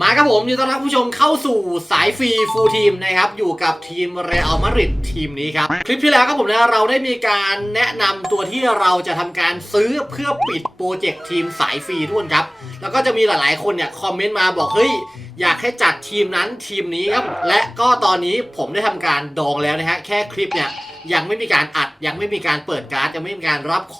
มาครับผมยินดีต้อนรับผู้ชมเข้าสู่สายฟรีฟูลทีมนะครับ อยู่กับทีมเรอัลมาดริดทีมนี้ครับ คลิปที่แล้วครับผมนะเราได้มีการแนะนำตัวที่เราจะทำการซื้อเพื่อปิดโปรเจกต์ทีมสายฟรีทุกคนครับ แล้วก็จะมีหลายๆคนเนี่ยคอมเมนต์มาบอกเฮ้ยอยากให้จัดทีมนั้นทีมนี้ครับ และก็ตอนนี้ผมได้ทำการดองแล้วนะฮะแค่คลิปเนี่ย ยังไม่มีการอัด ยังไม่มีการเปิดการ์ดยังไม่มีการรับข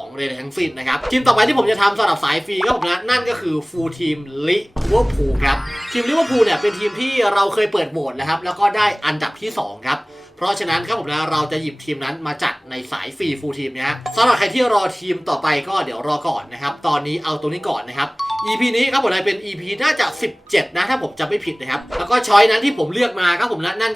องเลยทั้งสิ้นนะครับทีมต่อไปที่ผมจะทำสำหรับสายฟรีก็ผมนะนั่นก็คือฟูลทีมลิเวอร์พูลครับทีมลิเวอร์พูลเนี่ยเป็นทีมที่เราเคยเปิดโหวตนะครับแล้วก็ได้อันดับที่สองครับเพราะฉะนั้นครับผมนะเราจะหยิบทีมนั้นมาจัดในสายฟรีฟูลทีมนะฮะสำหรับใครที่รอทีมต่อไปก็เดี๋ยวรอก่อนนะครับ ตอนนี้เอาตัวนี้ก่อนนะครับ EP นี้ครับผมนะเป็น EP น่าจะ 17 นะ ถ้าผมจำไม่ผิดนะครับ แล้วก็ช้อยนั้นที่ผมเลือกมาครับผมนะนั่น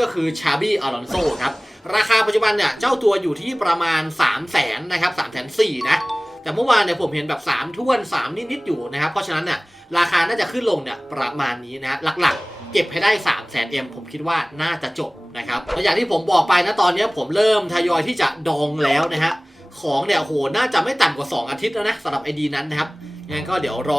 ก็คือชาบี้อลอนโซครับ ราคาปัจจุบันเนี่ยเจ้าตัวอยู่ที่ประมาณ 3 0 0แสนนะครับ3 4 0 0 0นนะแต่เมื่อวานเนี่ยผมเห็นแบบ3ท้วน3นิดๆอยู่นะครับเพราะฉะนั้นเนี่ยราคาน่าจะขึ้นลงเนี่ยประมาณนี้นะหลักๆ เก็บให้ได้ 3 0 0แสนเอ็มผมคิดว่าน่าจะจบนะครับแล้วอย่างที่ผมบอกไปนะตอนนี้ผมเริ่มทยอยที่จะดองแล้วนะฮะของเนี่ยโหน่าจะไม่ต่ำกว่า 2 อาทิตย์แล้วนะสำหรับไอดีนั้นนะครับงั้นก็เดี๋ยวรอ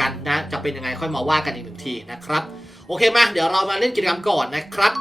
กันนะจะเป็นยังไงค่อยมาว่ากันอีกหนึ่งทีนะครับโอเคมาเดี๋ยวเรามาเล่นกิจกรรมก่อนนะครับ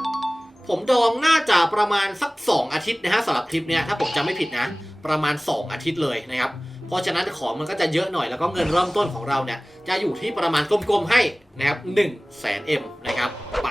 ผมดองน่าจะประมาณสัก 2 อาทิตย์นะฮะสำหรับคลิปเนี้ยถ้าผมจำไม่ผิดนะ ประมาณ 2 อาทิตย์เลยนะครับ เพราะฉะนั้นของมันก็จะเยอะหน่อยแล้วก็เงินเริ่มต้นของเราเนี่ยจะอยู่ที่ประมาณกลมๆให้นะครับ1 0 0 0 0แสนเอ็มนะครับไป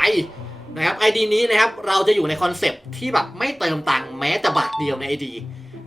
นะครับไอดีนี้นะครับเราจะอยู่ในคอนเซปต์ที่แบบไม่เติมตังค์แม้แต่บาทเดียวในไอดี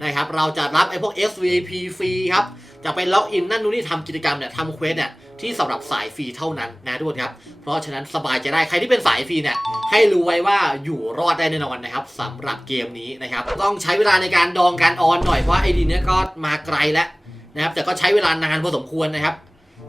นะครับเราจะรับไอพวก SVP ฟรีครับจะไปล็อกอินนั่นนู่นนี่ทำกิจกรรมเนี่ยทำเควสเนี่ย ที่สำหรับสายฟรีเท่านั้นนะทุกคนครับ เพราะฉะนั้นสบายใจได้ใครที่เป็นสายฟรีเนี่ยให้รู้ไว้ว่าอยู่รอดได้แน่นอนนะครับสำหรับเกมนี้นะครับต้องใช้เวลาในการดองการออนหน่อยเพราะไอดีเนี้ยก็มาไกลแล้วนะครับแต่ก็ใช้เวลานานพอสมควรนะครับ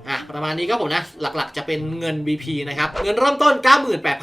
อะประมาณนี้ก็ผมนะ หลักๆจะเป็นเงิน BP นะครับ เงินเริ่มต้น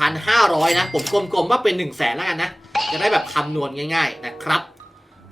98,500 นะ ผมกลมๆว่าเป็น 1 0 0 0 0แสนแล้วกันนะ จะได้แบบคำนวณง่ายๆนะครับ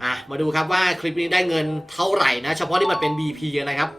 อะมาดูครับว่าคลิปนี้ได้เงินเท่าไหร่นะ เฉพาะที่มันเป็น BP นะครับ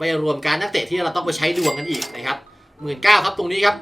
ไม่รวมการนักเตะที่เราต้องไปใช้ดวงกันอีกนะครับหมื่นเก้าครับตรงนี้ครับ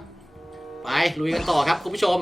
ไปลุยกันต่อครับคุณผู้ชม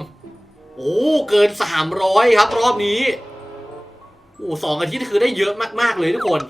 โอ้เกิน 300 ครับ รอบนี้โอ้สองอาทิตย์คือได้เยอะมากๆเลยทุกคน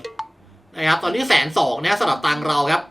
นะครับตอนนี้แสนสองนะสำหรับตังเราครับ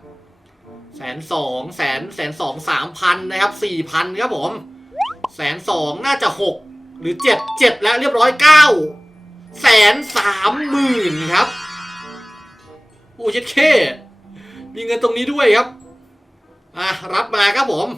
แสนสองแสนแสนสองสามพันนะครับสี่พันครับผมแสนสองน่าจะหกหรือเจ็ดเจ็ดแล้วเรียบร้อยเก้าแสนสามหมื่นครับ โอ้เจ็ดเค มีเงินตรงนี้ด้วยครับอะรับมาครับผม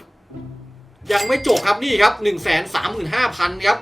ยังไม่จบครับนี่ครับหนึ่งแสนสามหมื่นห้าพันครับ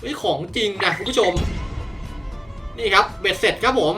เฮ้ยของจริงนะคุณผู้ชม นี่ครับเบ็ดเสร็จครับผม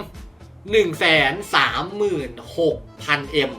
หนึ่งแสนสามหมื่นหกพันเอ็ม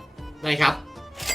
นะครับ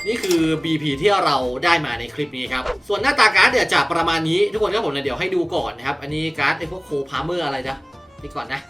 นี่คือ BP ที่เราได้มาในคลิปนี้ครับ ส่วนหน้าตาการ์ดเนี่ยวจะประมาณนี้ทุกคนครับผมนะเดี๋ยวให้ดูก่อนนะครับ อันนี้การ์ดไอ้พวกโคพาเมอร์อะไรจ้ะนี่ก่อนนะ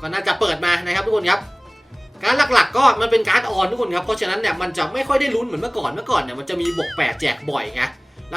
ก็น่าจะเปิดมานะครับทุกคนครับ การดหลักๆก็มันเป็นการ์ดออนทุกคนครับ เพราะฉะนั้นเนี่ยมันจะไม่ค่อยได้ลุ้นเหมือนเมื่อก่อน เมื่อก่อนเนี่ยมันจะมีบวกแปดแจกบ่อยไง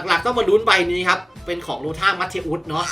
หลักๆต้องมาลุ้นใบนี้ครับ เป็นของลูท่ามัตเทอุสเนาะ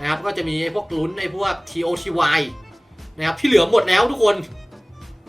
นะครับ ก็จะมีไอ้พวกลุ้นไอ้พวก TOTY นะครับที่เหลือหมดแล้วทุกคน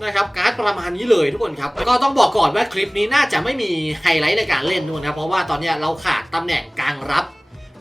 นะครับการ์ดประมาณนี้เลยทุกคนครับก็ต้องบอกก่อนว่าคลิปนี้น่าจะไม่มีไฮไลท์ในการเล่นนู่นนะเพราะว่าตอนเนี้ยเราขาดตำแหน่งกลางรับ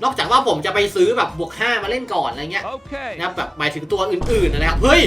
นอกจากว่าผมจะไปซื้อแบบบวก 5 มาเล่นก่อนอะไรเงี้ย Okay. นะครับแบบหมายถึงตัวอื่นๆนะครับเฮ้ย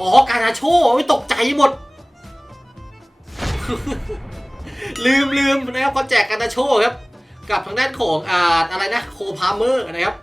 อ๋อ การาโชไม่ตกใจหมด ลืมลืมนะครับเขาแจกการาโชครับ กับทางด้านของอ่าอะไรนะโคพาเมอร์นะครับ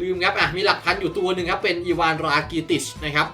ลืมครับอะมีหลักพันอยู่ตัวหนึ่งครับ เป็นอีวานรากิติชนะครับ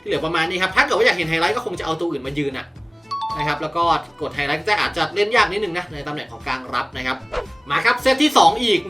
ที่เหลือประมาณนี้ครับ ถ้าเกิดว่าอยากเห็นไฮไลท์ก็คงจะเอาตัวอื่นมายืนอะนะครับแล้วก็กดไฮไลท์แต่อาจจะเล่นยากนิดนึงนะในตำแหน่งของกลางรับนะครับ มาครับเซตที่ 2 อีก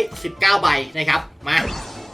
119 ใบนะครับมา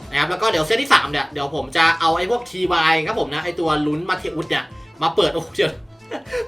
นะครับแล้วก็เดี๋ยวเซตที่3เนี่ยเดี๋ยวผมจะเอาไอ้พวก TY ครับผมนะไอ้ตัวลุ้นมาเทอุสเนี่ยมาเปิดโอ้เดี๋ยว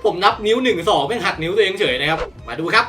ผมนับนิ้ว 1 2ไม่หักนิ้วตัวเองเฉยนะครับ มาดูครับ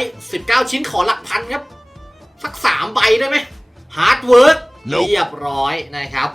119 ชิ้นขอหลักพันครับ สัก 3 ใบได้ไหมฮาร์ดเวิร์ก Nope เรียบร้อยนะครับ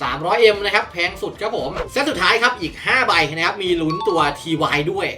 300M นะครับแพงสุดครับผม เซตสุดท้ายครับอีก 5 ใบนะครับมีลุ้นตัว TY ด้วย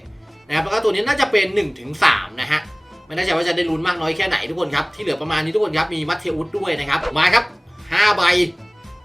นะครับแล้วก็ตัวนี้น่าจะเป็น 1-3 นะฮะไม่แน่ใจว่าจะได้ลุ้นมากน้อยแค่ไหนทุกคนครับ ที่เหลือประมาณนี้ทุกคนครับ มีมัตเทอุสด้วยนะครับ มาครับ 5 ใบ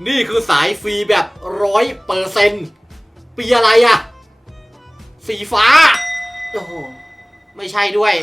นี่คือสายฟรีแบบร้อยเปอร์เซ็นต์ปีอะไรอะสีฟ้า โอ้โห ไม่ใช่ด้วย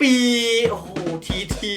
ปี โอ้โห ทีที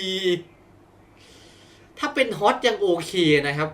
ถ้าเป็นฮอตยังโอเคนะครับ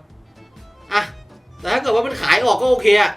อะแต่ถ้าเกิดว่ามันขายออกก็โอเคอะ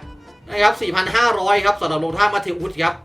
นะครับ 4,500 ครับสำหรับโลท่ามาเทอุสครับ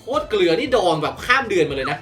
โหตรเกลือนี่ดองแบบข้ามเดือนมาเลยนะ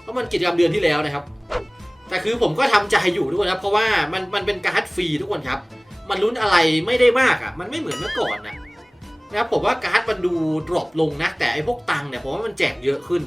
เพราะมันกิจกรรมเดือนที่แล้วนะครับ แต่คือผมก็ทำใจอยู่ทุกคนครับเพราะว่ามันมันเป็นการ์ดฟ รีทุกคนครับ มันลุ้นอะไรไม่ได้มากอะ มันไม่เหมือนเมื่อก่อนนะนะครับผมว่าการ์ดมันดูดรอปลงนะ แต่ไอ้พวกตังเนี่ยผมว่ามันแจกเยอะขึ้น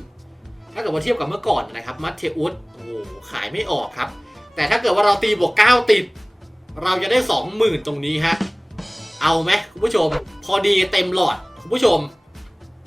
ถ้าเกิดว่าเทียบกับเมื่อก่อนนะครับมัตเทอุสโอ้โหขายไม่ออกครับ แต่ถ้าเกิดว่าเราตีบวก 9 ติด เราจะได้ 20,000 ตรงนี้ฮะเอาไหมคุณผู้ชม พอดีเต็มหลอดคุณผู้ชม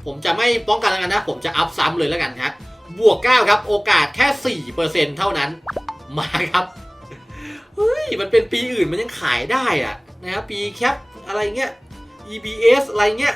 ผมจะไม่ป้องกันแล้วกันนะ ผมจะอัพซ้ำเลยแล้วกันครับบวก 9 ครับ โอกาสแค่ 4%เท่านั้น มาครับ เฮ้ย มันเป็นปีอื่นมันยังขายได้อะนะครับปีแคปอะไรเงี้ย EBS อะไรเงี้ย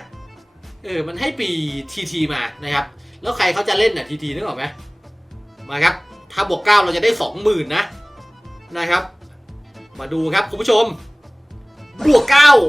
เออ มันให้ปี TT มานะครับ แล้วใครเขาจะเล่นน่ะ TT นึกออกไหมมาครับ ถ้าบวก9เราจะได้ 20,000 นะ นะครับ มาดูครับคุณผู้ชม บวก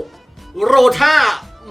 9โรธา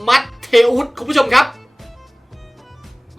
มัตเทอุสคุณผู้ชมครับ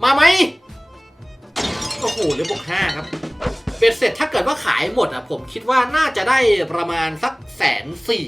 มาไหม โอ้โหเหลือบวก5ครับ เบ็ดเสร็จถ้าเกิดว่าขายหมดอะผมคิดว่าน่าจะได้ประมาณสักแสนสี่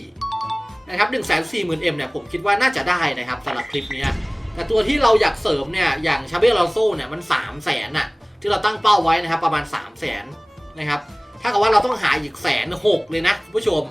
นะครับหนึ่งแสนสี่หมื่นเอ็มเนี่ยผมคิดว่าน่าจะได้นะครับสำหรับคลิปนี้แต่ตัวที่เราอยากเสริมเนี่ยอย่างชาเบลลาโซเนี่ยมัน3 0 0แสนน่ะที่เราตั้งเป้าไว้นะครับประมาณ3 0 0แสนนะครับถ้ากับว่าเราต้องหาอีกแสนหกเลยนะคุณผู้ชม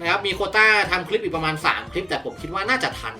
นะครับมีโคต้าทำคลิปอีกประมาณ 3 คลิป แต่ผมคิดว่าน่าจะทัน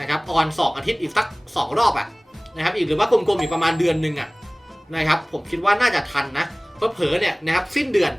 นะครับออน2อาทิตย์อีกสัก 2 รอบอะนะครับอีกหรือว่ากลมๆอีกประมาณเดือนหนึ่งอะ นะครับผมคิดว่าน่าจะทันนะเผลอๆเนี่ยนะครับสิ้นเดือน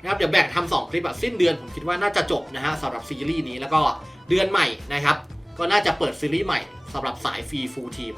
นะครับเดี๋ยวแบ่งทำสองคลิปอะสิ้นเดือนผมคิดว่าน่าจะจบนะฮะสำหรับซีรีส์นี้แล้วก็เดือนใหม่นะครับก็น่าจะเปิดซีรีส์ใหม่สำหรับสายฟรีฟูลทีม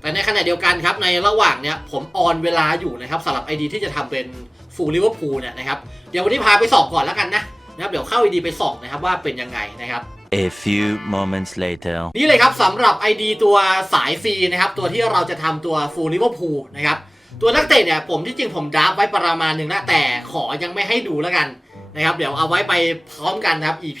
แต่ในขณะเดียวกันครับในระหว่างเนี้ยผมออนเวลาอยู่นะครับสำหรับไอดีที่จะทำเป็นฟูลลิเวอร์พูลเนี่ยนะครับเดี๋ยววันนี้พาไปส่องก่อนแล้วกันนะนะครับเดี๋ยวเข้าไอดีไปส่องนะครับว่าเป็นยังไงนะครับ A few moments later. นี่เลยครับสำหรับ ID ตัวสายฟรีนะครับตัวที่เราจะทำตัวฟูลลิเวอร์พูลนะครับ ตัวนักเตะเนี่ยผมที่จริงผมดราฟไว้ประมาณหนึ่งนะแต่ขอยังไม่ให้ดูแล้วกันนะครับเดี๋ยวเอาไว้ไปพร้อมกันนะครับ EP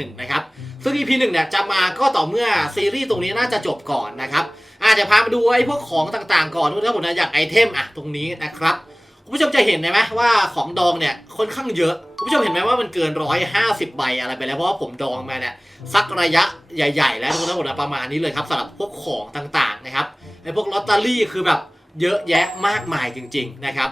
1นะครับซึ่ง EP 1เนี่ยจะมาก็ต่อเมื่อซีรีส์ตรงนี้น่าจะจบก่อนนะครับอาจจะพามาดูไอ้พวกของต่างๆ ก่อนถ้าผมนะอยากไอเทมอะตรงนี้นะครับคุณผู้ชมจะเห็นไหมว่าของดองเนี่ยค่อนข้างเยอะคุณผู้ชมเห็นไหมว่ามันเกิน150ใบอะไรไปแล้วเพราะว่าผมดองมาเนี่ยสักระยะใหญ่ ๆ แล้วทุกคนทั้งหมดนะประมาณนี้เลยครับสำหรับพวกของต่างๆนะครับไอ้พวกลอตเตอรี่คือแบบ เยอะแยะมากมายจริง ๆ นะครับ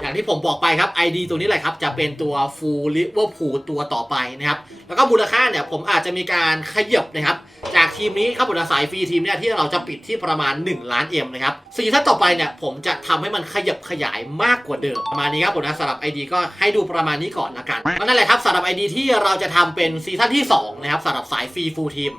อย่างที่ผมบอกไปครับ ID ตัวนี้แหละครับ จะเป็นตัว Full Liverpool ตัวต่อไปนะครับ แล้วก็มูลค่าเนี่ยผมอาจจะมีการขยับนะครับ จากทีมนี้ครับผมสายฟรีทีมเนี่ยที่เราจะปิดที่ประมาณ 1 ล้านเอ็มนะครับซีซั่นต่อไปเนี่ยผมจะทำให้มันขยับขยายมากกว่าเดิม ประมาณนี้ครับผมนะสำหรับ ID ก็ให้ดูประมาณนี้ก่อนละกันก็นั่นแหละครับสำหรับ ID ที่เราจะทำเป็นซีซั่นที่2นะครับสำหรับสายฟรีฟูลทีม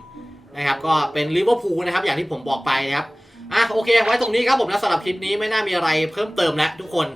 นะครับก็เป็นลิเวอร์พูลนะครับอย่างที่ผมบอกไปนะครับ อะโอเค ไว้ตรงนี้ครับผมนะสำหรับคลิปนี้ไม่น่ามีอะไรเพิ่มเติมแล้วทุกคน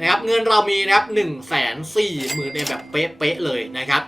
นะครับเงินเรามีนะครับหนึ่งแสนสี่หมื่นแบบเป๊ะๆเลยนะครับ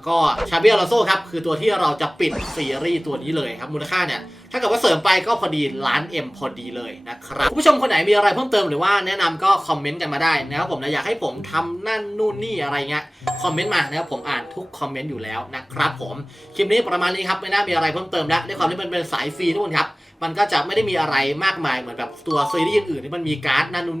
แล้วก็ชาเบียลาโซครับคือตัวที่เราจะปิดซีรีส์ตัวนี้เลยครับมูลค่าเนี่ยถ้าเกิดว่าเสริมไปก็พอดีล้านเอ็มพอดีเลยนะครับคุณผู้ชมคนไหนมีอะไรเพิ่มเติมหรือว่าแนะนำก็คอมเมนต์กันมาได้นะครับผมนะอยากให้ผมทำนั่นนู่นนี่อะไรเงี้ยคอมเมนต์มานะครับผมอ่านทุกคอมเมนต์อยู่แล้วนะครับผมคลิปนี้ประมาณนี้ครับไม่น่ามีอะไรเพิ่มเติมแล้วด้วยความที่มันเป็นสายฟรีทุกคนครับมันก็จะไม่ได้มีอะไรมากมายเหมือนแบบตัวซีรีส์อื่นๆที่มันมีการ์ดนั่นนู่น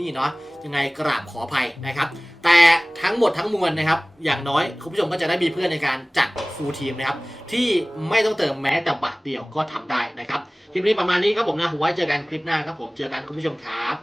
นี่เนาะยังไงกราบขออภัยนะครับแต่ทั้งหมดทั้งมวลนะครับอย่างน้อยคุณผู้ชมก็จะได้มีเพื่อนในการจัดฟูลทีมนะครับ ที่ไม่ต้องเติมแม้แต่บาทเดียวก็ทำได้นะครับคลิปนี้ประมาณนี้ครับผมนะไว้เจอกันคลิปหน้าครับผมเจอกันคุณผู้ชมครับ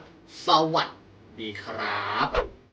สวัสดีครับ